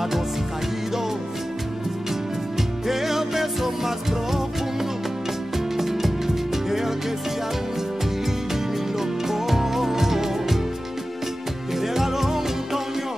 a los caídos el beso más profundo el que se adulti mi local y le dalo un toño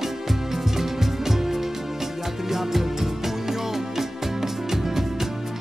y la criado puño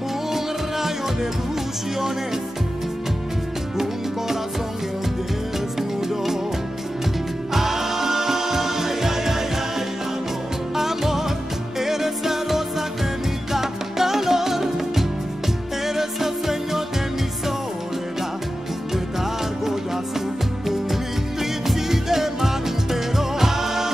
un rayo de ilusiones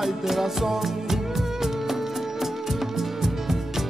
alteración.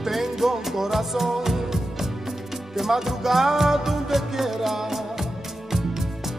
Tengo un corazón que madrugada donde quiera.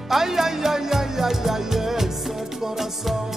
Ay, ay, ay, ay, ay, ay, ese corazón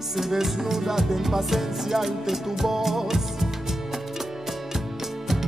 se desnuda de impaciencia ante tu voz.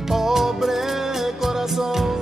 Pobre corazón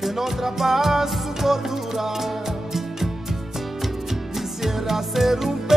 que no atrapa su cordura. Quisiera ser un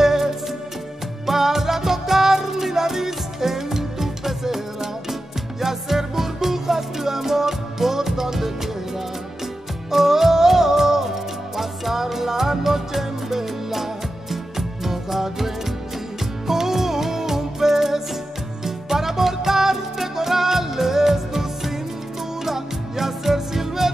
para tocar mi nariz en tu pecera y hacer burbujas de amor por donde